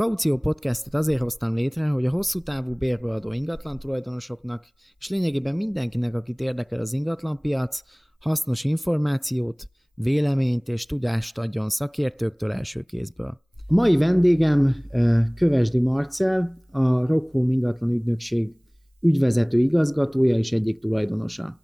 Kaució Podcastet azért hoztam létre, hogy a hosszú távú bérbeadó ingatlan tulajdonosoknak, és lényegében mindenkinek, akit érdekel az ingatlanpiac, hasznos információt, véleményt és tudást adjon szakértőktől első kézből. A mai vendégem eh, Kövesdi Marcel, a Rockhome ingatlan ügynökség ügyvezető igazgatója és egyik tulajdonosa.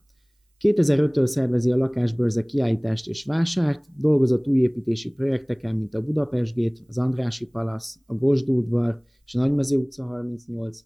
2005-től szervezi a lakásbörze kiállítást és vásárt, dolgozott újépítési projekteken, mint a Budapestgét, az Andrási Palasz, a Gosdúdvar és a Nagymező utca 38.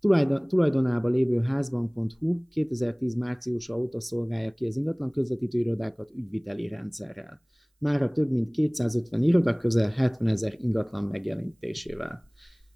A tulajdonában lévő házbank.hu 2010 márciusa óta szolgálja ki az ingatlan közvetítő irodákat ügyviteli rendszerrel. Mára több mint 250 iroda közel 70 ezer ingatlan megjelenítésével.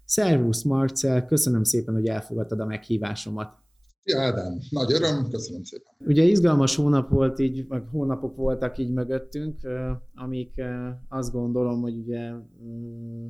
Szervusz Marcel, köszönöm szépen, hogy elfogadtad a meghívásomat. Ja, Ádám, nagy öröm, köszönöm szépen. Ugye izgalmas hónap volt így, vagy hónapok voltak így mögöttünk, amik azt gondolom, hogy ugye mm,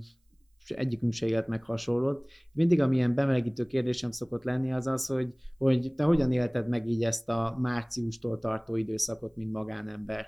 egyikünk se élt meg hasonlót. Mindig, amilyen bemelegítő kérdésem szokott lenni, az az, hogy, hogy te hogyan élted meg így ezt a márciustól tartó időszakot, mint magánember?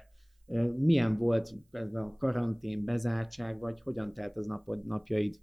Milyen volt ez a karantén, bezártság, vagy hogyan telt az napod, napjaid?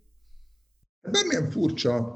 Bármilyen furcsa,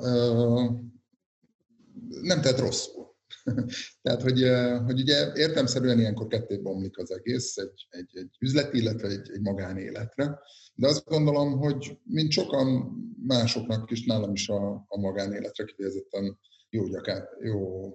nem tett rosszul. Tehát, hogy, hogy ugye értemszerűen ilyenkor ketté bomlik az egész, egy, egy, egy üzleti, illetve egy, egy magánéletre. De azt gondolom, hogy mint sokan másoknak is, nálam is a, a magánéletre kifejezetten jó, gyakát, jó,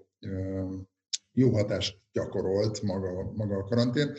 jó hatást gyakorolt maga, maga a karantén.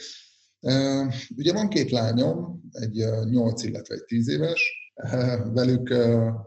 Ugye van két lányom, egy 8, illetve egy 10 éves, velük,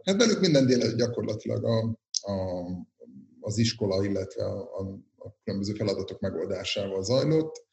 hát velük minden délelőtt gyakorlatilag a, a, az iskola, illetve a, a, különböző feladatok megoldásával zajlott.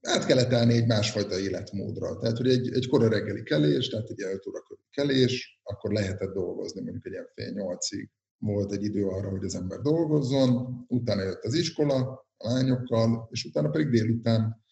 Át kellett állni egy másfajta életmódra. Tehát, hogy egy, egy kora reggeli kelés, tehát egy 5 óra kelés, akkor lehetett dolgozni mondjuk egy ilyen fél nyolcig. Volt egy idő arra, hogy az ember dolgozzon, utána jött az iskola a lányokkal, és utána pedig délután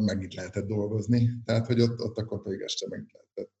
megint lehetett dolgozni. Tehát, hogy ott, ott akkor pedig este megint lehetett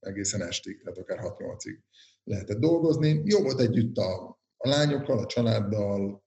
egészen estig, tehát akár 6-8-ig lehetett dolgozni. Jó volt együtt a, a lányokkal, a családdal,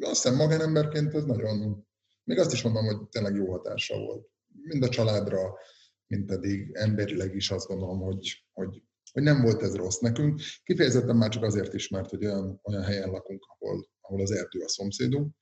azt hiszem magánemberként ez nagyon, még azt is mondom, hogy tényleg jó hatása volt. Mind a családra, mind pedig emberileg is azt gondolom, hogy, hogy, hogy nem volt ez rossz nekünk. Kifejezetten már csak azért is, mert hogy olyan, olyan helyen lakunk, ahol, ahol az erdő a szomszédunk,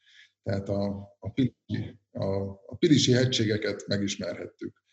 tehát a, a, pilisi, a, a pilisi hegységeket megismerhettük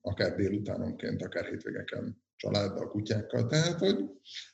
akár délutánonként, akár hétvégeken családdal, kutyákkal. Tehát, hogy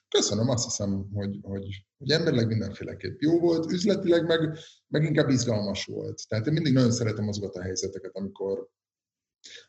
köszönöm, azt hiszem, hogy, hogy, hogy emberileg mindenféleképp jó volt, üzletileg meg, meg inkább izgalmas volt. Tehát én mindig nagyon szeretem azokat a helyzeteket, amikor,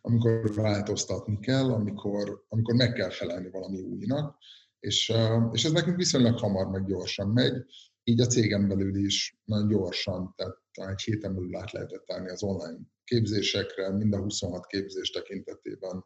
amikor változtatni kell, amikor, amikor meg kell felelni valami újnak, és, és ez nekünk viszonylag hamar, meg gyorsan megy, így a cégem belül is nagyon gyorsan, tehát egy héten belül át lehetett állni az online képzésekre, mind a 26 képzés tekintetében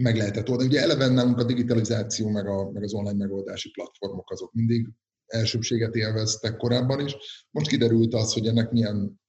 meg lehetett oldani. Ugye eleve nálunk a digitalizáció, meg, a, meg az online megoldási platformok azok mindig elsőbséget élveztek korábban is. Most kiderült az, hogy ennek milyen,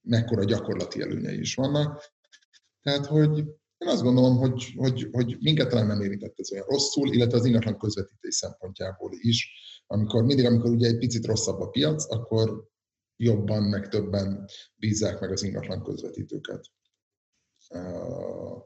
mekkora gyakorlati előnyei is vannak. Tehát, hogy én azt gondolom, hogy, hogy, hogy minket talán nem érintett ez olyan rosszul, illetve az ingatlan közvetítés szempontjából is. Amikor, mindig, amikor ugye egy picit rosszabb a piac, akkor jobban, meg többen bízzák meg az ingatlan közvetítőket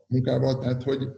munkával. Tehát, hogy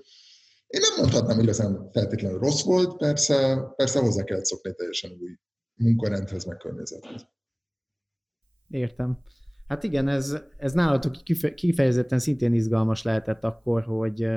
én nem mondhatnám, hogy igazán feltétlenül rossz volt, persze, persze hozzá kellett szokni teljesen új munkarendhez, meg környezethez. Értem. Hát igen, ez, ez nálatok kifejezetten szintén izgalmas lehetett akkor, hogy,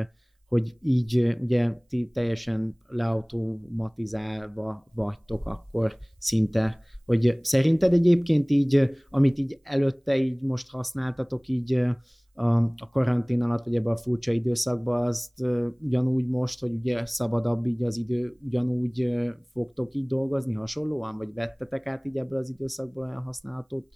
hogy így ugye ti teljesen leautomatizálva vagytok akkor szinte, hogy szerinted egyébként így, amit így előtte így most használtatok így a, a karantén alatt, vagy ebben a furcsa időszakban, azt ugyanúgy most, hogy ugye szabadabb így az idő, ugyanúgy fogtok így dolgozni hasonlóan, vagy vettetek át így ebből az időszakból olyan használható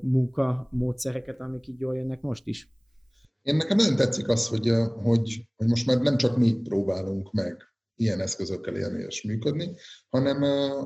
munka módszereket, amik így jól jönnek most is? Én nekem nagyon tetszik az, hogy, hogy, hogy most már nem csak mi próbálunk meg ilyen eszközökkel élni és működni, hanem,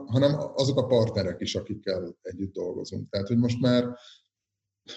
hanem azok a partnerek is, akikkel együtt dolgozunk. Tehát, hogy most már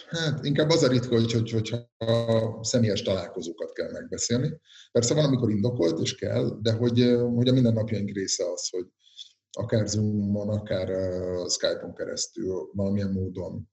Hát inkább az a ritka, hogy, hogy, hogyha személyes találkozókat kell megbeszélni. Persze van, amikor indokolt és kell, de hogy, hogy a mindennapjaink része az, hogy akár Zoom-on, akár Skype-on keresztül, valamilyen módon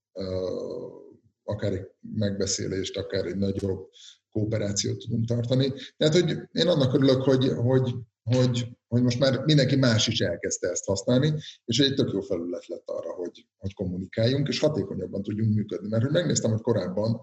akár egy megbeszélést, akár egy nagyobb kooperációt tudunk tartani. Tehát, hogy én annak örülök, hogy, hogy, hogy, hogy most már mindenki más is elkezdte ezt használni, és egy tök jó felület lett arra, hogy, hogy kommunikáljunk, és hatékonyabban tudjunk működni. Mert hogy megnéztem, hogy korábban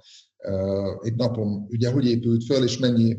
egy napom ugye hogy épült föl, és mennyi,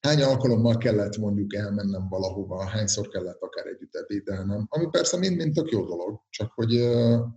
hány alkalommal kellett mondjuk elmennem valahova, hányszor kellett akár együtt ebédelnem, ami persze mind-mind tök jó dolog, csak hogy,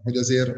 hogy azért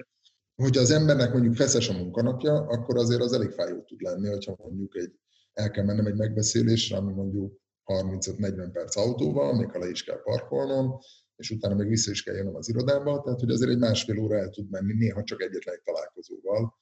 hogyha az embernek mondjuk feszes a munkanapja, akkor azért az elég fájó tud lenni, hogyha mondjuk egy, el kell mennem egy megbeszélésre, ami mondjuk 35-40 perc autóval, még ha le is kell parkolnom, és utána még vissza is kell jönnöm az irodába, tehát hogy azért egy másfél óra el tud menni, néha csak egyetlen egy találkozóval,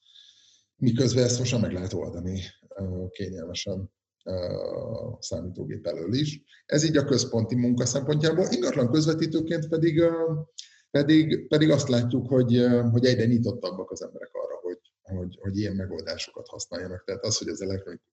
miközben ezt most meg lehet oldani kényelmesen számítógép elől is. Ez így a központi munka szempontjából, ingatlan közvetítőként pedig, pedig, pedig azt látjuk, hogy, hogy egyre nyitottabbak az emberek arra, hogy, hogy, hogy ilyen megoldásokat használjanak. Tehát az, hogy az elektronikus,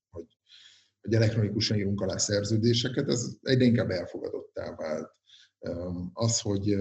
hogy elektronikusan írunk alá szerződéseket, ez egyre inkább elfogadottá vált. Az, hogy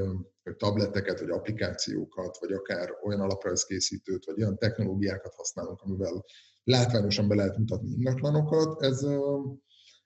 tableteket, vagy applikációkat, vagy akár olyan alaprajzkészítőt, vagy olyan technológiákat használunk, amivel látványosan be lehet mutatni ingatlanokat, ez,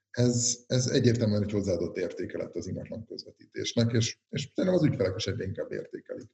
ez, ez egyértelműen egy hozzáadott értéke lett az ingatlan közvetítésnek, és, és szerintem az ügyfelek is egyre inkább értékelik.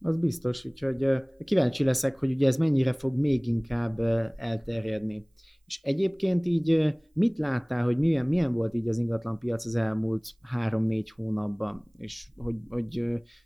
Az biztos, úgyhogy kíváncsi leszek, hogy ugye ez mennyire fog még inkább elterjedni. És egyébként így mit láttál, hogy milyen, milyen volt így az ingatlan piac az elmúlt három-négy hónapban, és hogy, hogy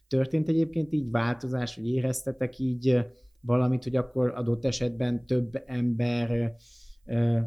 történt egyébként így változás, hogy éreztetek így valamit, hogy akkor adott esetben több ember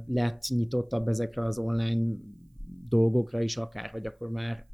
lett nyitottabb ezekre az online dolgokra is akár, vagy akkor már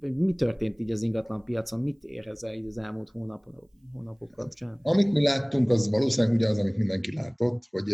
mi történt így az ingatlan piacon, mit érezel így az elmúlt hónapok, hónapok kapcsán? Amit mi láttunk, az valószínűleg ugye az, amit mindenki látott, hogy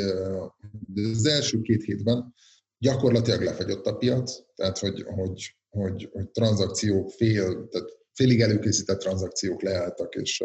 az első két hétben gyakorlatilag lefagyott a piac, tehát hogy, hogy, hogy, hogy tranzakciók fél, tehát félig előkészített tranzakciók leálltak, és,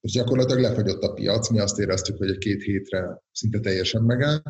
és gyakorlatilag lefagyott a piac. Mi azt éreztük, hogy egy két hétre szinte teljesen megállt,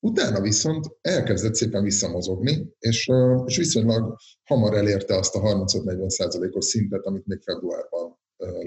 Utána viszont elkezdett szépen visszamozogni, és, és viszonylag hamar elérte azt a 35-40 százalékos szintet, amit még februárban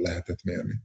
lehetett mérni.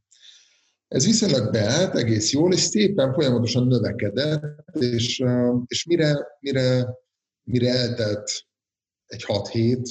Ez viszonylag beállt egész jól, és szépen folyamatosan növekedett, és, és mire, mire, mire eltelt egy 6 hét,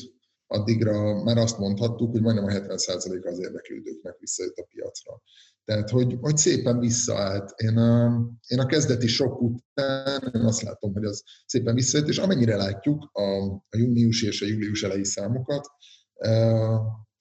addigra már azt mondhattuk, hogy majdnem a 70%-a az érdeklődőknek visszajött a piacra. Tehát, hogy, hogy szépen visszaállt. Én a, én a kezdeti sok után én azt látom, hogy az szépen visszajött, és amennyire látjuk a, a június és a július elejé számokat,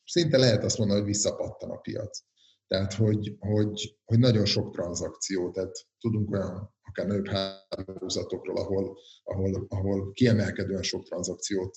szinte lehet azt mondani, hogy visszapattan a piac. Tehát, hogy, hogy, hogy nagyon sok tranzakció, tehát tudunk olyan akár nagyobb hálózatokról, ahol, ahol, ahol kiemelkedően sok tranzakciót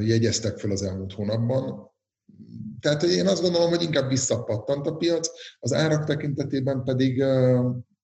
jegyeztek fel az elmúlt hónapban, tehát én azt gondolom, hogy inkább visszapattant a piac, az árak tekintetében pedig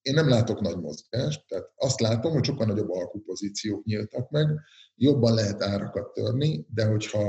én nem látok nagy mozgást, tehát azt látom, hogy sokkal nagyobb alkupozíciók nyíltak meg, jobban lehet árakat törni, de hogyha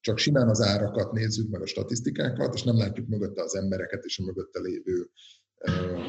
csak simán az árakat nézzük meg a statisztikákat, és nem látjuk mögötte az embereket és a mögötte lévő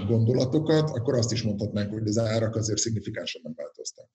gondolatokat, akkor azt is mondhatnánk, hogy az árak azért szignifikánsan nem változtak.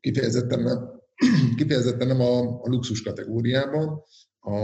Kifejezetten kifejezetten nem a, a luxus kategóriában, a,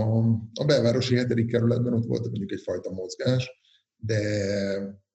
a belvárosi hetedik kerületben ott volt mondjuk egyfajta mozgás, de,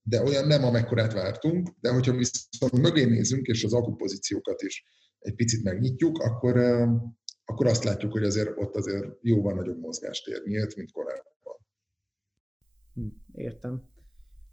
de olyan nem, amekkorát vártunk, de hogyha viszont mögé nézünk, és az akupozíciókat is egy picit megnyitjuk, akkor, akkor azt látjuk, hogy azért ott azért jóval nagyobb mozgástér nyílt, mint korábban. Hm, értem.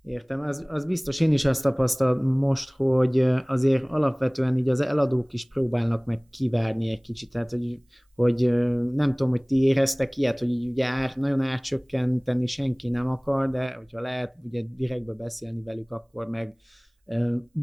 Értem, az, az biztos, én is azt tapasztalom most, hogy azért alapvetően így az eladók is próbálnak meg kivárni egy kicsit, tehát hogy, hogy nem tudom, hogy ti éreztek ilyet, hogy így ugye ár, nagyon átcsökkenteni senki nem akar, de hogyha lehet ugye direktbe beszélni velük, akkor meg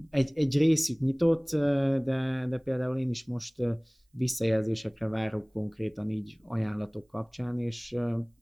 egy, egy részük nyitott, de, de például én is most visszajelzésekre várok konkrétan így ajánlatok kapcsán, és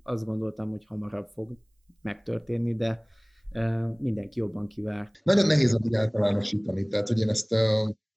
azt gondoltam, hogy hamarabb fog megtörténni, de mindenki jobban kivárt. Nagyon nehéz addig általánosítani, tehát hogy én ezt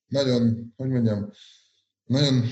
nagyon, hogy mondjam, nagyon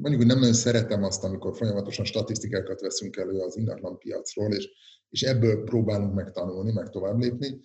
mondjuk, hogy nem nagyon szeretem azt, amikor folyamatosan statisztikákat veszünk elő az ingatlan piacról, és, és ebből próbálunk megtanulni, meg tovább lépni,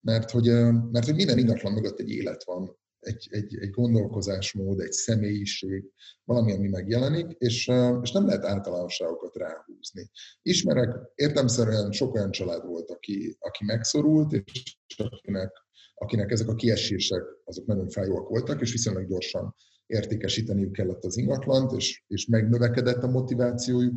mert hogy, mert hogy minden ingatlan mögött egy élet van, egy, egy, egy gondolkozásmód, egy személyiség, valami, ami megjelenik, és, és nem lehet általánosságokat ráhúzni. Ismerek, értemszerűen sok olyan család volt, aki, aki megszorult, és akinek, akinek ezek a kiesések azok nagyon fájóak voltak, és viszonylag gyorsan értékesíteniük kellett az ingatlant, és, és megnövekedett a motivációjuk,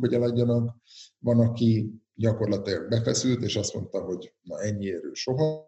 hogy eladjanak. Van, aki gyakorlatilag befeszült, és azt mondta, hogy na ennyi érő soha,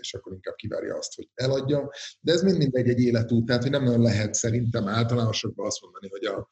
és akkor inkább kivárja azt, hogy eladja. De ez mind mindegy egy életút, tehát hogy nem olyan lehet szerintem általánosabban azt mondani, hogy a,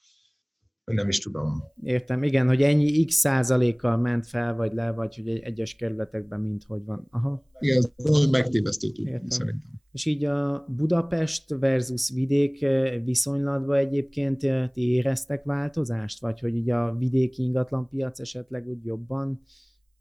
nem is tudom. Értem, igen, hogy ennyi x százalékkal ment fel, vagy le, vagy hogy egy egyes kerületekben mint hogy van. Aha. Igen, ez megtévesztő tudni, szerintem. És így a Budapest versus vidék eh, viszonylatban egyébként eh, ti éreztek változást, vagy hogy így a vidéki ingatlanpiac esetleg úgy jobban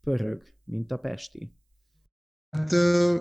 pörög, mint a pesti? Hát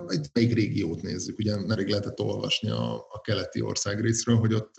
egy melyik régiót nézzük, ugye nemrég lehetett olvasni a, a keleti országrészről, hogy ott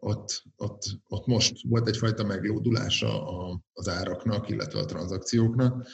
ott, ott, ott most volt egyfajta meglódulása az áraknak, illetve a tranzakcióknak.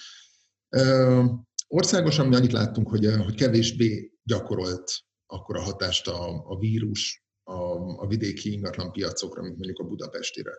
Országosan mi annyit láttunk, hogy, hogy kevésbé gyakorolt akkor a hatást a, a vírus a, a vidéki ingatlan piacokra, mint mondjuk a budapestire.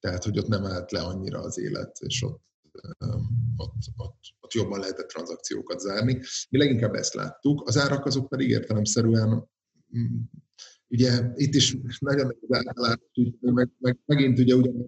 Tehát, hogy ott nem állt le annyira az élet, és ott, ott, ott, ott jobban lehetett tranzakciókat zárni. Mi leginkább ezt láttuk. Az árak azok pedig értelemszerűen mm, ugye itt is nagyon nehéz általában, meg, meg, megint ugye ugyanúgy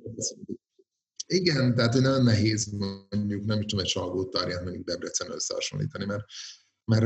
igen, tehát hogy nagyon nehéz mondjuk, nem is tudom, egy salgó tarján mondjuk Debrecen összehasonlítani, mert, mert,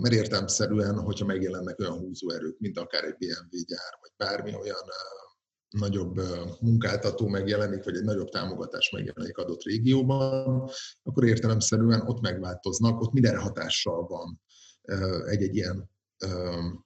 mert értelmszerűen, hogyha megjelennek olyan húzóerők, mint akár egy BMW gyár, vagy bármi olyan nagyobb munkáltató megjelenik, vagy egy nagyobb támogatás megjelenik adott régióban, akkor értelemszerűen ott megváltoznak, ott minden hatással van egy-egy ilyen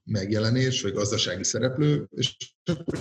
megjelenés, vagy gazdasági szereplő, és akkor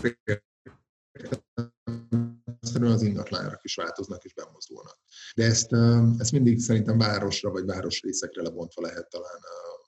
az ingatlanárak is változnak és bemozdulnak. De ezt, ezt mindig szerintem városra vagy városrészekre lebontva lehet talán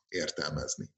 értelmezni.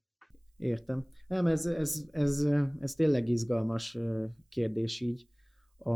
Értem. Nem, ez, ez, ez, ez tényleg izgalmas kérdés így. A,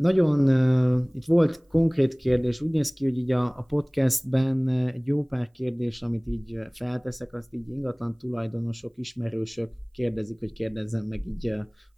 nagyon, uh, itt volt konkrét kérdés, úgy néz ki, hogy így a, a podcastben egy jó pár kérdés, amit így felteszek, azt így ingatlan tulajdonosok, ismerősök kérdezik, hogy kérdezzem meg így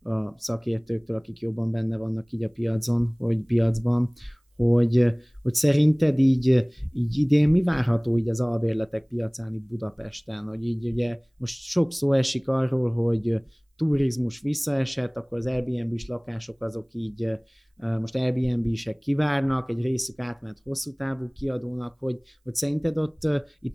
a szakértőktől, akik jobban benne vannak így a piacon, hogy piacban, hogy, hogy szerinted így, így idén mi várható így az albérletek piacán itt Budapesten, hogy így ugye most sok szó esik arról, hogy turizmus visszaesett, akkor az Airbnb-s lakások azok így most Airbnb-sek kivárnak, egy részük átment hosszú távú kiadónak, hogy, hogy szerinted ott itt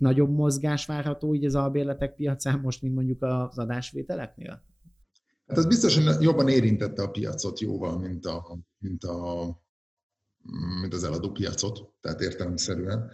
nagyobb mozgás várható így az albérletek piacán most, mint mondjuk az adásvételeknél? Hát ez biztos, hogy jobban érintette a piacot jóval, mint, a, mint, a, mint az eladó piacot, tehát értelemszerűen.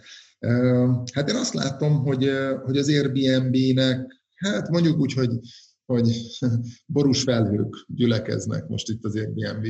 Hát én azt látom, hogy, hogy az Airbnb-nek, hát mondjuk úgy, hogy, hogy borús felhők gyülekeznek most itt az Airbnb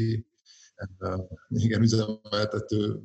igen, üzemeltető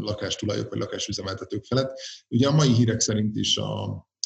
lakástulajok vagy lakásüzemeltetők felett. Ugye a mai hírek szerint is a,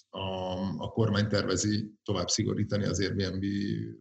a, a kormány tervezi tovább szigorítani az Airbnb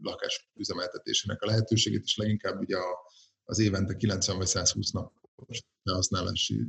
lakásüzemeltetésének a lehetőségét, és leginkább ugye a, az évente 90 vagy 120 napos felhasználási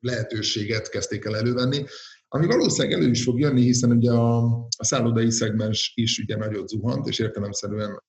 lehetőséget kezdték el elővenni, ami valószínűleg elő is fog jönni, hiszen ugye a, a szállodai szegmens is ugye nagyot zuhant, és értelemszerűen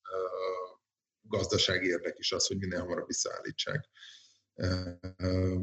gazdasági érdek is az, hogy minél hamarabb visszaállítsák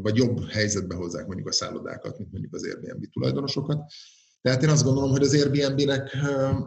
vagy jobb helyzetbe hozzák mondjuk a szállodákat, mint mondjuk az Airbnb tulajdonosokat. Tehát én azt gondolom, hogy az Airbnb-nek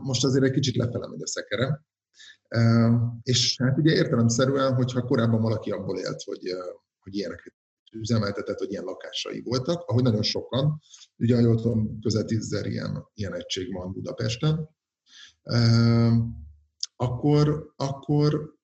most azért egy kicsit lefele megy a szekere. És hát ugye értelemszerűen, hogyha korábban valaki abból élt, hogy, hogy ilyeneket üzemeltetett, hogy ilyen lakásai voltak, ahogy nagyon sokan, ugye jól tudom, közel tízzer ilyen, ilyen egység van Budapesten, akkor, akkor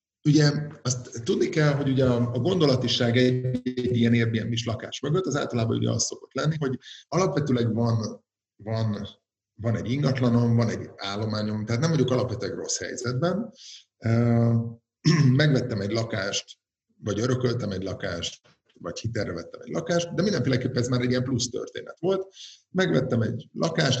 ugye azt tudni kell, hogy ugye a gondolatiság egy, egy ilyen airbnb is lakás mögött, az általában ugye az szokott lenni, hogy alapvetőleg van, van, van egy ingatlanom, van egy állományom, tehát nem vagyok alapvetően rossz helyzetben. Megvettem egy lakást, vagy örököltem egy lakást, vagy hitelre vettem egy lakást, de mindenféleképpen ez már egy ilyen plusz történet volt. Megvettem egy lakást,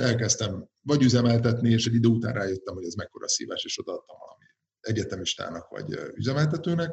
elkezdtem vagy üzemeltetni, és egy idő után rájöttem, hogy ez mekkora szívás, és odaadtam valami egyetemistának vagy üzemeltetőnek,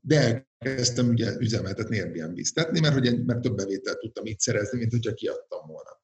de elkezdtem ugye üzemeltetni Airbnb-ztetni, mert, hogy, mert több bevételt tudtam itt szerezni, mint hogyha kiadtam volna.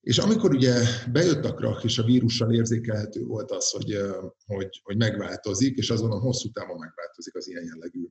És amikor ugye bejött a krach, és a vírussal érzékelhető volt az, hogy, hogy, hogy megváltozik, és azon hosszú távon megváltozik az ilyen jellegű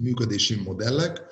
működési modellek,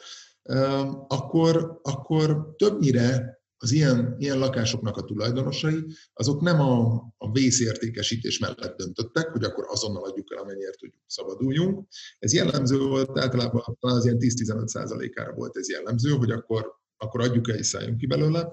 akkor, akkor többnyire az ilyen, ilyen lakásoknak a tulajdonosai, azok nem a, a vészértékesítés mellett döntöttek, hogy akkor azonnal adjuk el, amennyiért tudjuk, szabaduljunk. Ez jellemző volt, általában az ilyen 10-15 százalékára volt ez jellemző, hogy akkor, akkor adjuk el és szálljunk ki belőle.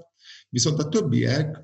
Viszont a többiek,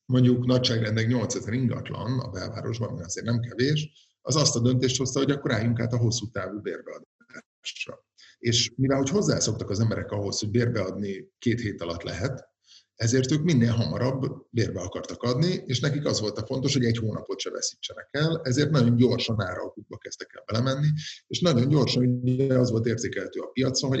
mondjuk nagyságrendek 8000 ingatlan a belvárosban, ami azért nem kevés, az azt a döntést hozta, hogy akkor álljunk át a hosszú távú bérbeadásra. És mivel hogy hozzászoktak az emberek ahhoz, hogy bérbeadni két hét alatt lehet, ezért ők minél hamarabb bérbe akartak adni, és nekik az volt a fontos, hogy egy hónapot se veszítsenek el, ezért nagyon gyorsan áralkukba kezdtek el belemenni, és nagyon gyorsan az volt érzékelhető a piacon, hogy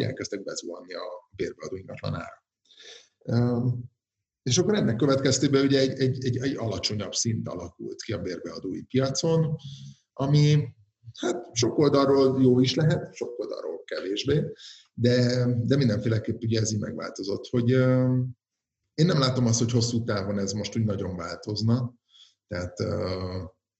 elkezdtek bezuhanni a bérbeadó ingatlan ára. És akkor ennek következtében ugye egy, egy, egy, egy alacsonyabb szint alakult ki a bérbeadói piacon, ami hát sok oldalról jó is lehet, sok oldalról kevésbé, de, de mindenféleképp ugye ez így megváltozott, hogy én nem látom azt, hogy hosszú távon ez most úgy nagyon változna, tehát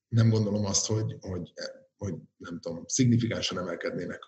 nem gondolom azt, hogy, hogy, hogy nem tudom, szignifikánsan emelkednének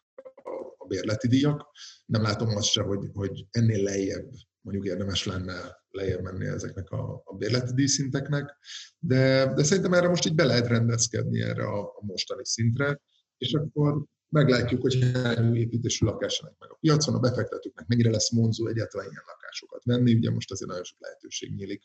a, bérleti díjak. Nem látom azt se, hogy, hogy ennél lejjebb mondjuk érdemes lenne lejjebb menni ezeknek a, a bérleti díjszinteknek, de, de szerintem erre most így be lehet rendezkedni erre a, a mostani szintre, és akkor meglátjuk, hogy hány építésű lakás meg a piacon, a befektetőknek mennyire lesz monzó egyáltalán ilyen lakásokat venni. Ugye most azért nagyon sok lehetőség nyílik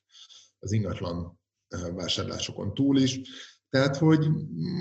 az ingatlan vásárlásokon túl is. Tehát, hogy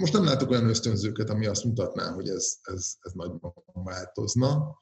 most nem látok olyan ösztönzőket, ami azt mutatná, hogy ez, ez, ez nagyban változna.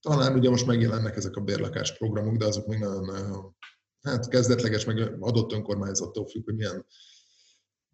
Talán ugye most megjelennek ezek a bérlakás programok, de azok még nagyon hát kezdetleges, meg adott önkormányzattól függ, hogy milyen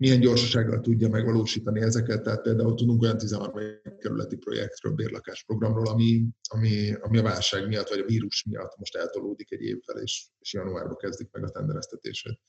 milyen gyorsasággal tudja megvalósítani ezeket. Tehát például tudunk olyan 13 kerületi projektről, bérlakásprogramról, ami, ami, ami a válság miatt, vagy a vírus miatt most eltolódik egy évvel, és, és januárban kezdik meg a tendereztetését,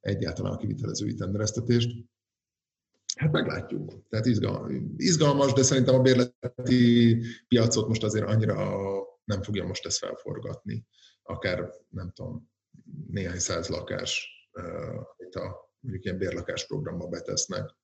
egyáltalán a kivitelezői tendereztetést. Hát meglátjuk. Tehát izgalmas, de szerintem a bérleti piacot most azért annyira nem fogja most ezt felforgatni. Akár, nem tudom, néhány száz lakás, amit a mondjuk ilyen bérlakás programba betesznek.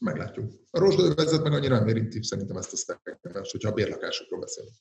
Meglátjuk. A rozsdővezet meg annyira nem érinti szerintem ezt a szegmens, hogyha a bérlakásokról beszélünk.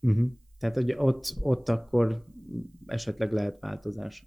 Uh-huh. Tehát, hogy ott, ott akkor esetleg lehet változás.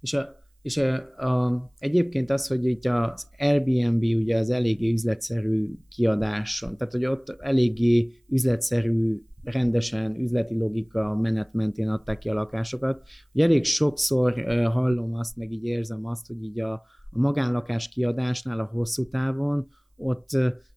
És, a, és a, a, egyébként az, hogy itt az Airbnb ugye az eléggé üzletszerű kiadáson, tehát hogy ott eléggé üzletszerű rendesen üzleti logika menet mentén adták ki a lakásokat. Ugye elég sokszor hallom azt, meg így érzem azt, hogy így a, a magánlakás kiadásnál a hosszú távon ott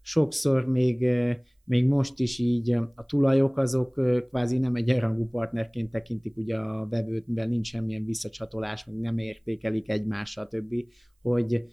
sokszor még, még most is így a tulajok azok kvázi nem egy erangú partnerként tekintik ugye a vevőt, mivel nincs semmilyen visszacsatolás, meg nem értékelik egymással, többi, hogy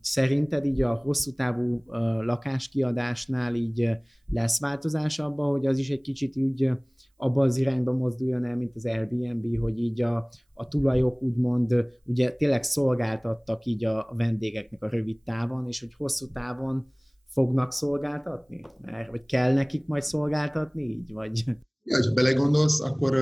Szerinted így a hosszú távú lakáskiadásnál így lesz változás abba, hogy az is egy kicsit úgy abba az irányba mozduljon el, mint az Airbnb, hogy így a, a tulajok úgymond ugye tényleg szolgáltattak így a, a vendégeknek a rövid távon, és hogy hosszú távon fognak szolgáltatni? Mert, vagy kell nekik majd szolgáltatni így? Vagy... Ja, ha belegondolsz, akkor,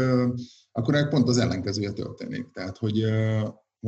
akkor pont az ellenkezője történik. Tehát, hogy,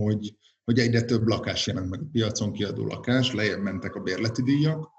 hogy hogy egyre több lakás jelent meg a piacon, kiadó lakás, lejjebb mentek a bérleti díjak.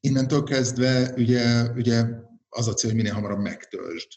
Innentől kezdve ugye, ugye az a cél, hogy minél hamarabb megtöltsd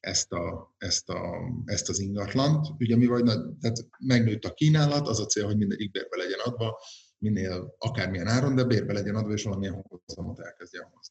ezt, a, ezt, a, ezt az ingatlant. Ugye mi vagy, tehát megnőtt a kínálat, az a cél, hogy mindegyik bérbe legyen adva, minél akármilyen áron, de bérbe legyen adva, és valamilyen hozamot elkezdjen hoz.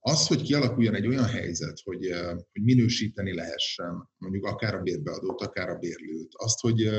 Az, hogy kialakuljon egy olyan helyzet, hogy, hogy minősíteni lehessen mondjuk akár a bérbeadót, akár a bérlőt, azt, hogy,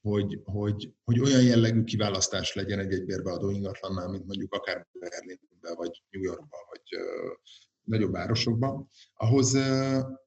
hogy, hogy, hogy olyan jellegű kiválasztás legyen egy-egy bérbeadó ingatlannál, mint mondjuk akár Berlinben, vagy New Yorkban, vagy nagyobb városokban, ahhoz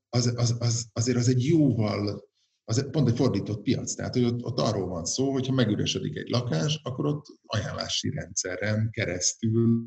az, az, az, azért az egy jóval az pont egy fordított piac. Tehát, hogy ott, ott arról van szó, hogy megüresedik egy lakás, akkor ott ajánlási rendszeren keresztül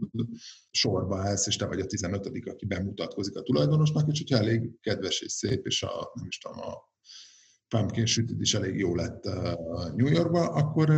sorba állsz, és te vagy a 15 aki bemutatkozik a tulajdonosnak, és hogyha elég kedves és szép, és a, nem is tudom, a pumpkin sütid is elég jó lett New Yorkba, akkor,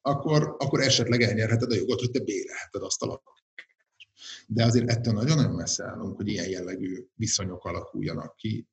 akkor, akkor esetleg elnyerheted a jogot, hogy te bérelheted azt a lakást. De azért ettől nagyon-nagyon messze állunk, hogy ilyen jellegű viszonyok alakuljanak ki.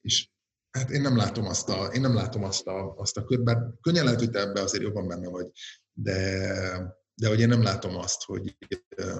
És hát én nem látom azt a, én nem látom azt a, azt a kört, bár könnyen lehet, hogy te ebbe azért jobban benne vagy, de, de hogy én nem látom azt, hogy,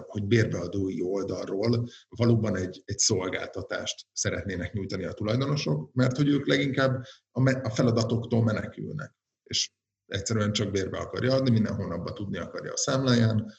hogy bérbeadói oldalról valóban egy, egy szolgáltatást szeretnének nyújtani a tulajdonosok, mert hogy ők leginkább a, a feladatoktól menekülnek, és egyszerűen csak bérbe akarja adni, minden hónapban tudni akarja a számláján,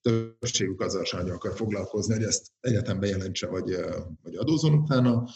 többségük azzal sem akar foglalkozni, hogy ezt egyetem bejelentse, vagy, vagy adózon utána,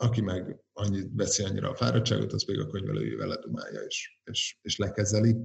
aki meg annyit veszi annyira a fáradtságot, az még a könyvelőjével ledumálja és, és, és lekezeli.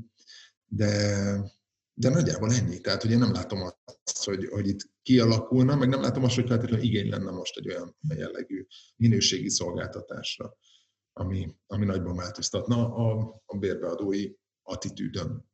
De, de nagyjából ennyi. Tehát, hogy én nem látom azt, hogy, hogy itt kialakulna, meg nem látom azt, hogy feltétlenül igény lenne most egy olyan jellegű minőségi szolgáltatásra, ami, ami nagyban változtatna a, a bérbeadói attitűdön.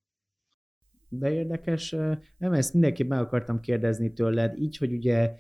De érdekes, nem ezt mindenképp meg akartam kérdezni tőled, így, hogy ugye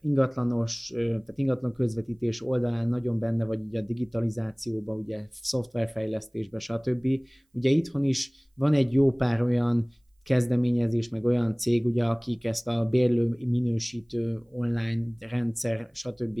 ingatlanos, tehát ingatlan közvetítés oldalán nagyon benne vagy ugye a digitalizációba, ugye szoftverfejlesztésbe, stb. Ugye itthon is van egy jó pár olyan kezdeményezés, meg olyan cég, ugye, akik ezt a bérlő minősítő online rendszer, stb.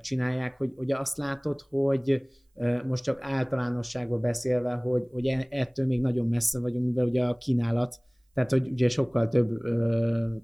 csinálják, hogy ugye azt látod, hogy most csak általánosságban beszélve, hogy, hogy e, ettől még nagyon messze vagyunk, mivel ugye a kínálat, tehát hogy ugye sokkal több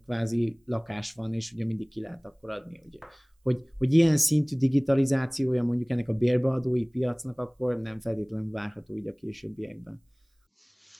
kvázi lakás van, és ugye mindig ki lehet akkor adni, ugye. Hogy, hogy ilyen szintű digitalizációja mondjuk ennek a bérbeadói piacnak, akkor nem feltétlenül várható így a későbbiekben.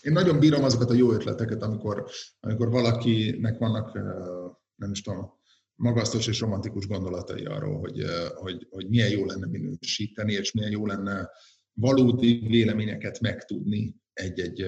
Én nagyon bírom azokat a jó ötleteket, amikor, amikor valakinek vannak, nem is tudom, magasztos és romantikus gondolatai arról, hogy, hogy, hogy milyen jó lenne minősíteni, és milyen jó lenne valódi véleményeket megtudni egy-egy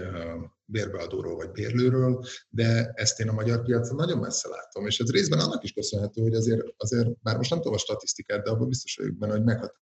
bérbeadóról vagy bérlőről, de ezt én a magyar piacon nagyon messze látom, és ez részben annak is köszönhető, hogy azért, azért bár most nem tudom a statisztikát, de abban biztos vagyok benne, hogy meghatározó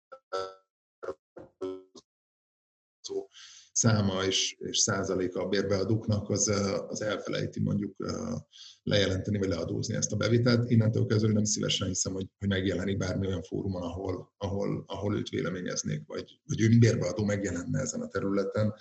száma és, és százaléka a bérbeadóknak, az, az elfelejti mondjuk lejelenteni vagy leadózni ezt a bevételt. Innentől kezdve nem szívesen hiszem, hogy, hogy megjelenik bármi olyan fórumon, ahol, ahol, ahol őt véleményeznék, vagy, vagy ő bérbeadó megjelenne ezen a területen.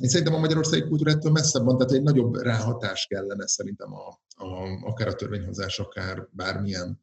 Én szerintem a magyarországi kultúra ettől messzebb van, tehát egy nagyobb ráhatás kellene szerintem a, a, akár a törvényhozás, akár bármilyen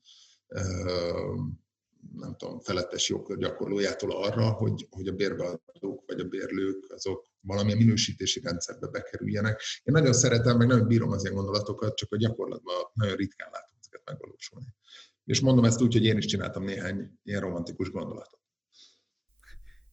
nem tudom, felettes jogkör gyakorlójától arra, hogy, hogy a bérbeadók vagy a bérlők azok valamilyen minősítési rendszerbe bekerüljenek. Én nagyon szeretem, meg nagyon bírom az ilyen gondolatokat, csak a gyakorlatban nagyon ritkán látom ezeket megvalósulni. És mondom ezt úgy, hogy én is csináltam néhány ilyen romantikus gondolatot.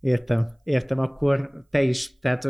Értem, értem, akkor te is, tehát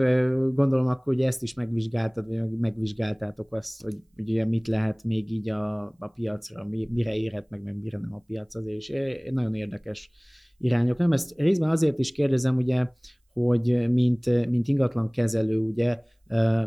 gondolom akkor, hogy ezt is megvizsgáltad, vagy megvizsgáltátok azt, hogy ugye mit lehet még így a, a piacra, mire érhet meg, meg mire nem a piac azért, és nagyon érdekes irányok. Nem, ezt részben azért is kérdezem, ugye, hogy mint, mint ingatlan kezelő, ugye,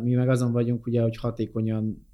mi meg azon vagyunk, ugye, hogy hatékonyan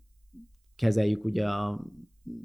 kezeljük ugye a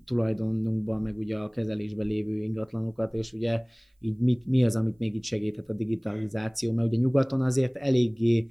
tulajdonunkban, meg ugye a kezelésben lévő ingatlanokat, és ugye így mit, mi az, amit még itt segíthet a digitalizáció, mert ugye nyugaton azért eléggé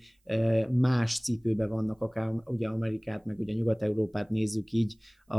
más cipőben vannak, akár ugye Amerikát, meg ugye Nyugat-Európát nézzük így, a,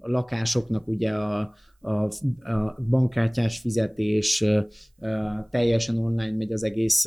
lakásoknak ugye a, a, a bankkártyás fizetés, a, teljesen online megy az egész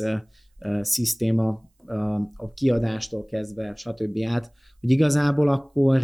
szisztéma, a, a kiadástól kezdve, stb. át, hogy igazából akkor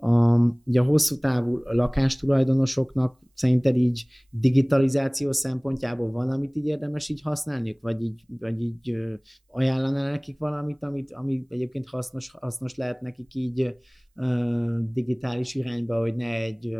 a, ugye a hosszú távú lakástulajdonosoknak szerinted így digitalizáció szempontjából van, amit így érdemes így használniuk, vagy így, vagy így ajánlaná nekik valamit, amit, ami egyébként hasznos, hasznos lehet nekik így digitális irányba, hogy ne egy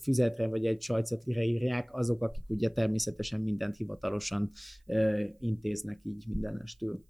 füzetre vagy egy sajtcetre írják, azok, akik ugye természetesen mindent hivatalosan intéznek így mindenestül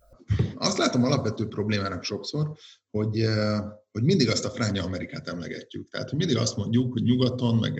azt látom alapvető problémának sokszor, hogy, eh, hogy mindig azt a fránya Amerikát emlegetjük. Tehát, hogy mindig azt mondjuk, hogy nyugaton, meg,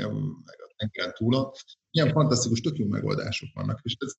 meg a tengeren túlon, milyen fantasztikus, tök jó megoldások vannak. És ez,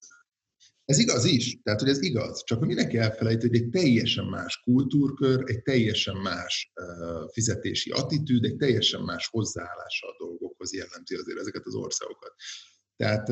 ez igaz is, tehát, hogy ez igaz. Csak hogy mindenki elfelejt, hogy egy teljesen más kultúrkör, egy teljesen más uh, fizetési attitűd, egy teljesen más hozzáállása a dolgokhoz jellemzi azért ezeket az országokat. Tehát,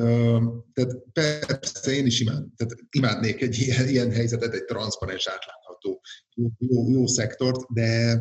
tehát persze én is imád, tehát imádnék egy ilyen, ilyen helyzetet, egy transzparens, átlátható, jó, jó, jó szektort, de,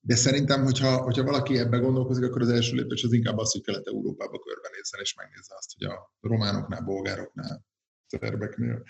de szerintem, hogyha, hogyha valaki ebbe gondolkozik, akkor az első lépés az inkább az, hogy Kelet-Európába körbenézzen, és megnézze azt, hogy a románoknál, bolgároknál, szerbeknél,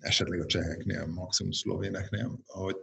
esetleg a cseheknél, maximum szlovéneknél, hogy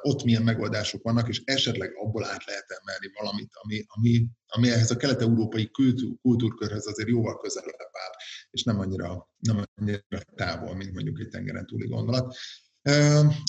ott milyen megoldások vannak, és esetleg abból át lehet emelni valamit, ami, ami, ami ehhez a kelet-európai kultúr, kultúrkörhez azért jóval közelebb áll, és nem annyira, nem annyira távol, mint mondjuk egy tengeren túli gondolat.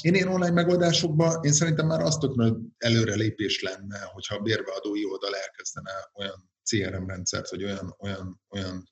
Én ilyen online megoldásokban, én szerintem már azt tök nagy előrelépés lenne, hogyha a bérbeadói oldal elkezdene olyan CRM rendszert, vagy olyan, olyan, olyan,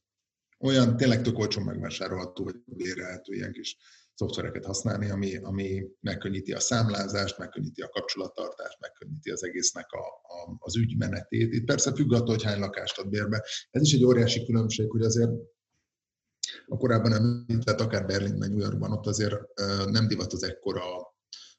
olyan tényleg tök olcsón megvásárolható, vagy bérelhető ilyen kis szoftvereket használni, ami, ami megkönnyíti a számlázást, megkönnyíti a kapcsolattartást, megkönnyíti az egésznek a, a, az ügymenetét. Itt persze függ attól, hogy hány lakást ad bérbe. Ez is egy óriási különbség, hogy azért a korábban említett, akár Berlinben, New Yorkban, ott azért nem divat az ekkora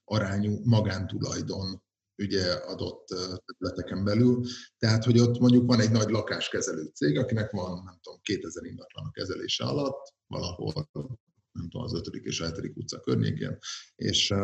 arányú magántulajdon ugye adott területeken belül. Tehát, hogy ott mondjuk van egy nagy lakáskezelő cég, akinek van, nem tudom, 2000 ingatlan a kezelése alatt, valahol, nem tudom, az 5. és 7. utca környékén, és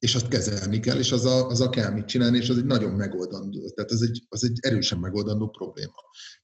és azt kezelni kell, és az a, az a kell mit csinálni, és az egy nagyon megoldandó, tehát az egy, az egy erősen megoldandó probléma.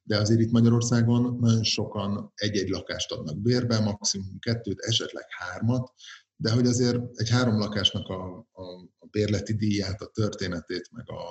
De azért itt Magyarországon nagyon sokan egy-egy lakást adnak bérbe, maximum kettőt, esetleg hármat, de hogy azért egy három lakásnak a, a, a bérleti díját, a történetét, meg a,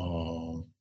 a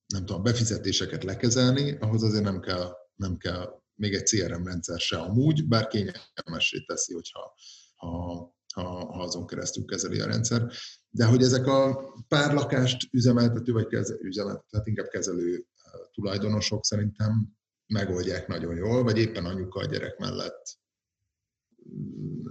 nem tudom, befizetéseket lekezelni, ahhoz azért nem kell, nem kell még egy CRM rendszer se amúgy, bár kényelmessé teszi, hogyha ha ha, ha azon keresztül kezeli a rendszer. De hogy ezek a pár lakást üzemeltető, vagy kezelő, üzemeltető, hát inkább kezelő eh, tulajdonosok szerintem megoldják nagyon jól, vagy éppen anyuka a gyerek mellett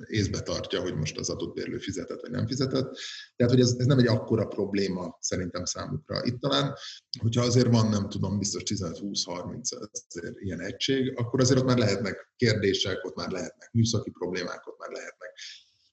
észbe tartja, hogy most az adott bérlő fizetett, vagy nem fizetett. Tehát, hogy ez, ez nem egy akkora probléma szerintem számukra. Itt talán, hogyha azért van, nem tudom, biztos 15-20-30 ilyen egység, akkor azért ott már lehetnek kérdések, ott már lehetnek műszaki problémák, ott már lehetnek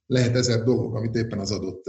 lehet ezer dolgok, amit éppen az adott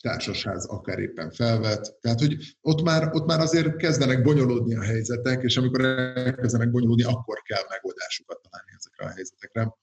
társasház akár éppen felvet. Tehát, hogy ott már, ott már azért kezdenek bonyolódni a helyzetek, és amikor elkezdenek bonyolódni, akkor kell megoldásokat találni ezekre a helyzetekre.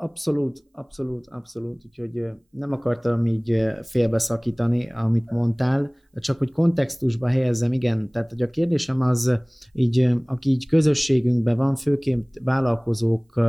Abszolút, abszolút, abszolút. Úgyhogy nem akartam így félbeszakítani, amit mondtál, csak hogy kontextusba helyezzem, igen. Tehát, hogy a kérdésem az így, aki így közösségünkben van, főként vállalkozók,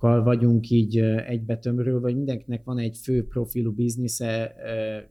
vagyunk így egybetömről, vagy mindenkinek van egy fő profilú biznisze,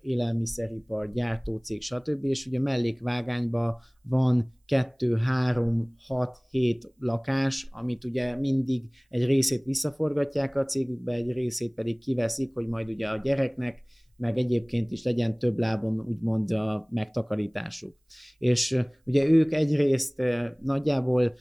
élelmiszeripar, gyártócég, stb. És ugye mellékvágányban van kettő, három, hat, hét lakás, amit ugye mindig egy részét visszaforgatják a cégükbe, egy részét pedig kiveszik, hogy majd ugye a gyereknek meg egyébként is legyen több lábon úgymond a megtakarításuk. És ugye ők egyrészt nagyjából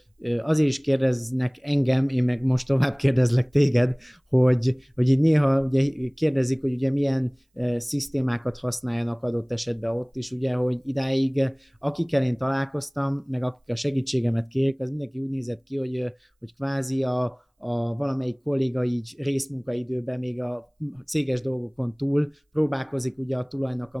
azért is kérdeznek engem, én meg most tovább kérdezlek téged, hogy, hogy így néha ugye kérdezik, hogy ugye milyen szisztémákat használjanak adott esetben ott is, ugye, hogy idáig akikkel én találkoztam, meg akik a segítségemet kérik, az mindenki úgy nézett ki, hogy, hogy kvázi a, a valamelyik kolléga így részmunkaidőben még a céges dolgokon túl próbálkozik ugye a tulajnak a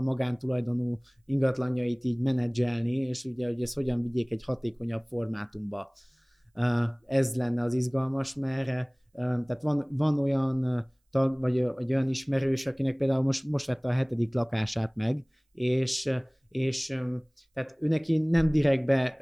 magántulajdonú ingatlanjait így menedzselni, és ugye, hogy ezt hogyan vigyék egy hatékonyabb formátumba. Ez lenne az izgalmas, mert tehát van, van olyan tag, vagy, vagy olyan ismerős, akinek például most, most vette a hetedik lakását meg, és és tehát ő neki nem direktbe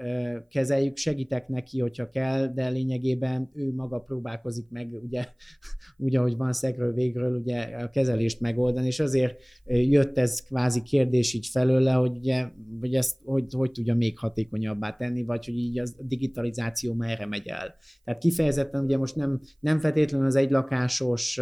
kezeljük, segítek neki, hogyha kell, de lényegében ő maga próbálkozik meg, ugye, úgy, ahogy van szegről végről, ugye a kezelést megoldani, és azért jött ez kvázi kérdés így felőle, hogy ugye, hogy ezt hogy, hogy tudja még hatékonyabbá tenni, vagy hogy így a digitalizáció merre megy el. Tehát kifejezetten ugye most nem, nem feltétlenül az egylakásos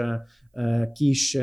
kis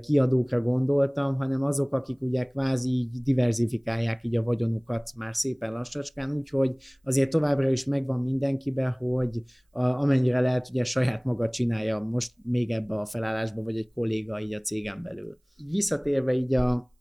kiadókra gondoltam, hanem azok, akik ugye kvázi így diverzifikálják így a vagyonukat már szépen lassacskán, úgyhogy azért továbbra is megvan mindenkibe, hogy amennyire lehet, ugye saját maga csinálja most még ebbe a felállásba, vagy egy kolléga így a cégen belül. Visszatérve így a,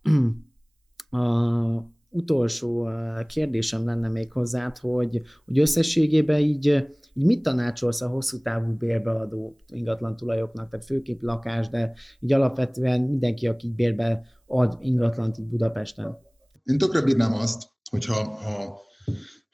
a utolsó kérdésem lenne még hozzád, hogy, hogy összességében így, így mit tanácsolsz a hosszú távú bérbeadó ingatlan tulajoknak, tehát főképp lakás, de így alapvetően mindenki, aki bérbe ad ingatlant így Budapesten? Én tökre bírnám azt, hogyha ha,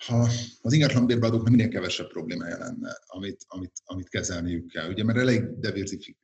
ha az ingatlan bérbeadóknak minél kevesebb problémája lenne, amit, amit, amit kezelniük kell. Ugye, mert elég diversifik,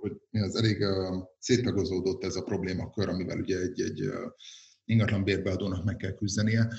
hogy mi az elég uh, széttagozódott ez a problémakör, amivel ugye egy, egy uh, ingatlan bérbeadónak meg kell küzdenie.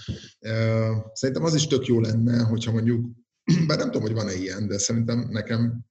Szerintem az is tök jó lenne, hogyha mondjuk, bár nem tudom, hogy van-e ilyen, de szerintem nekem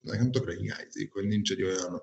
nekem tökre hiányzik, hogy nincs egy olyan,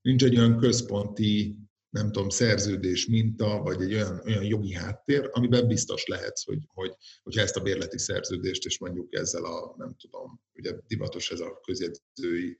nincs egy olyan központi nem tudom, szerződés minta, vagy egy olyan, olyan jogi háttér, amiben biztos lehetsz, hogy, hogy, hogyha ezt a bérleti szerződést, és mondjuk ezzel a, nem tudom, ugye divatos ez a közjegyzői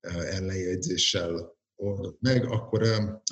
eh, ellenjegyzéssel meg, akkor,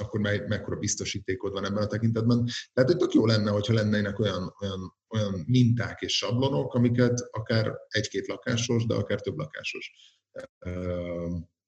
akkor meg, mekkora biztosítékod van ebben a tekintetben. Tehát, hogy tök jó lenne, hogyha lennének olyan, olyan, olyan minták és sablonok, amiket akár egy-két lakásos, de akár több lakásos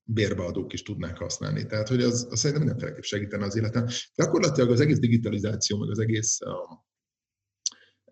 bérbeadók is tudnák használni. Tehát, hogy az, az szerintem mindenféleképp segítene az életen. Gyakorlatilag az egész digitalizáció, meg az egész um,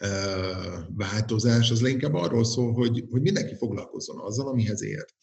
uh, változás, az inkább arról szól, hogy, hogy mindenki foglalkozzon azzal, amihez ért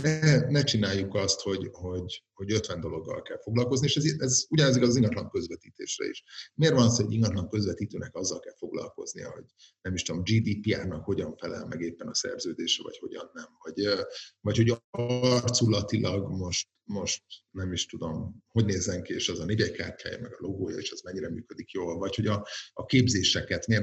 ne, ne csináljuk azt, hogy, hogy, hogy 50 dologgal kell foglalkozni, és ez, ez ugyanez az ingatlan közvetítésre is. Miért van az, hogy ingatlan közvetítőnek azzal kell foglalkoznia, hogy nem is tudom, GDPR-nak hogyan felel meg éppen a szerződése, vagy hogyan nem, vagy, vagy hogy arculatilag most, most nem is tudom, hogy nézzen ki, és az a névjegykártyája, meg a logója, és az mennyire működik jól, vagy hogy a, a képzéseket miért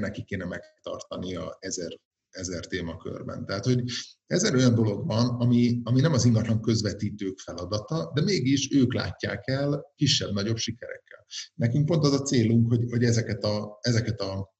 neki kéne megtartani a ezer ezer témakörben. Tehát, hogy ezer olyan dolog van, ami, ami nem az ingatlan közvetítők feladata, de mégis ők látják el kisebb-nagyobb sikerekkel. Nekünk pont az a célunk, hogy, hogy ezeket, a, ezeket a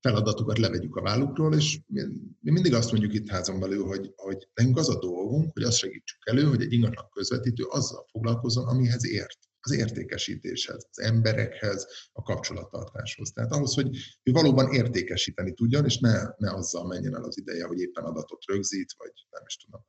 feladatokat levegyük a vállukról, és mi, mi mindig azt mondjuk itt házon belül, hogy, hogy nekünk az a dolgunk, hogy azt segítsük elő, hogy egy ingatlan közvetítő azzal foglalkozzon, amihez ért az értékesítéshez, az emberekhez, a kapcsolattartáshoz. Tehát ahhoz, hogy ő valóban értékesíteni tudjon, és ne, ne azzal menjen el az ideje, hogy éppen adatot rögzít, vagy nem is tudom,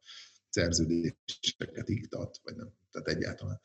szerződéseket iktat, vagy nem, tehát egyáltalán.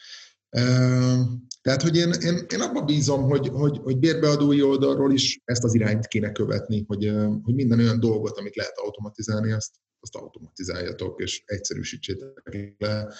Tehát, hogy én, én, én abban bízom, hogy, hogy, hogy bérbeadói oldalról is ezt az irányt kéne követni, hogy, hogy minden olyan dolgot, amit lehet automatizálni, azt, azt automatizáljatok, és egyszerűsítsétek le,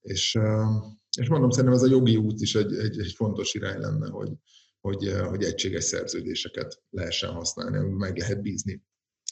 és, és mondom, szerintem ez a jogi út is egy, egy, egy fontos irány lenne, hogy, hogy, hogy egységes szerződéseket lehessen használni, meg lehet bízni.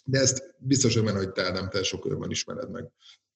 De ezt biztos, hogy hogy te nem te sok örben ismered meg.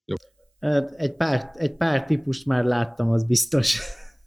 Jó. Hát egy pár, egy pár típust már láttam, az biztos.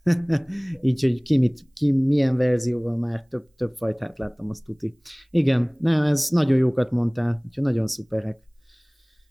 Így, hogy ki, mit, ki milyen verzióval már több, több fajtát láttam, azt tuti. Igen, nem, ez nagyon jókat mondtál, úgyhogy nagyon szuperek.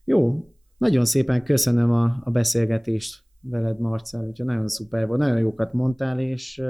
Jó, nagyon szépen köszönöm a, a beszélgetést veled, Marcel, úgyhogy nagyon szuper volt, nagyon jókat mondtál, és,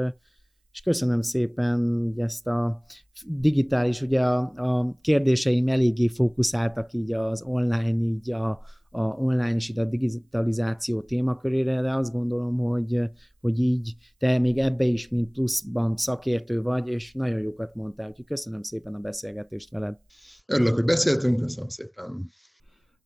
és köszönöm szépen hogy ezt a digitális, ugye a, a kérdéseim eléggé fókuszáltak így az online, így a, a online és a digitalizáció témakörére, de azt gondolom, hogy, hogy így te még ebbe is, mint pluszban szakértő vagy, és nagyon jókat mondtál, úgyhogy köszönöm szépen a beszélgetést veled. Örülök, hogy beszéltünk, köszönöm szépen.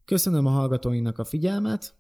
Köszönöm a hallgatóinak a figyelmet,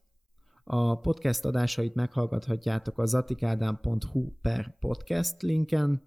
a podcast adásait meghallgathatjátok a zatikádám.hu per podcast linken,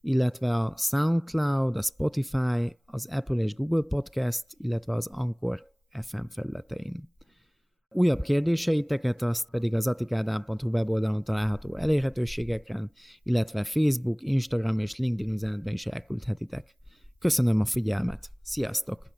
illetve a SoundCloud, a Spotify, az Apple és Google Podcast, illetve az Anchor FM felületein. Újabb kérdéseiteket azt pedig az atikádám.hu weboldalon található elérhetőségeken, illetve Facebook, Instagram és LinkedIn üzenetben is elküldhetitek. Köszönöm a figyelmet. Sziasztok!